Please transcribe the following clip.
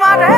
Mare